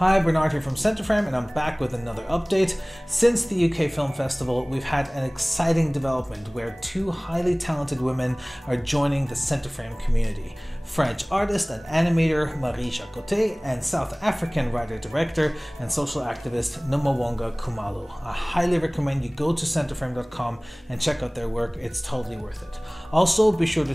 Hi, Bernard here from CenterFrame, and I'm back with another update. Since the UK Film Festival, we've had an exciting development where two highly talented women are joining the CenterFrame community. French artist and animator Marie Jacotey and South African writer-director and social activist Nomawonga Khumalo. I highly recommend you go to centerframe.com and check out their work, it's totally worth it. Also, be sure to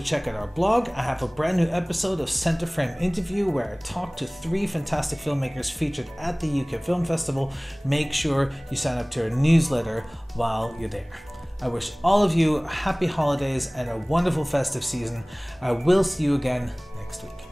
check out our blog. I have a brand new episode of CenterFrame Interview where I talk to three fantastic filmmakers featured featured at the UK Film Festival, make sure you sign up to our newsletter while you're there. I wish all of you happy holidays and a wonderful festive season. I will see you again next week.